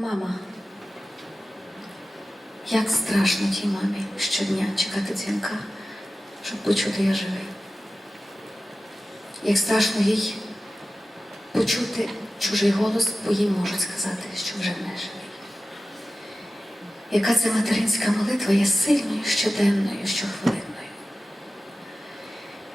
Мама, як страшно тій мамі щодня чекати дзвінка, щоб почути я живий. Як страшно їй почути чужий голос, бо їй можуть сказати, що вже не живий. Яка ця материнська молитва є сильною щоденною, щохвилинною.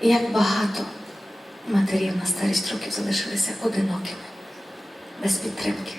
І як багато матерів на старість років залишилися одинокими, без підтримки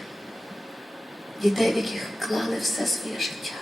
дітей, в яких клали все своє життя.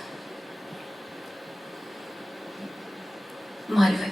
Мальви.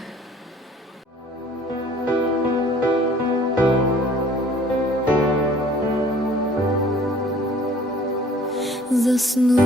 Заснули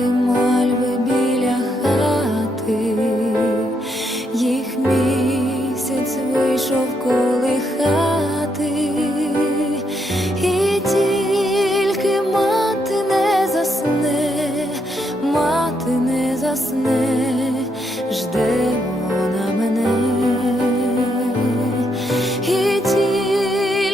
мальви біля хати, їх місяць вийшов коли хати.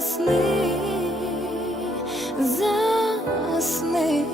засни, засни.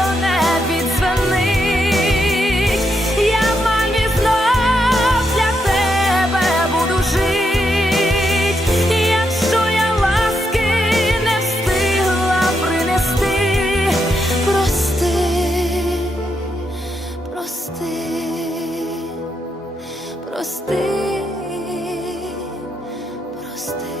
stay.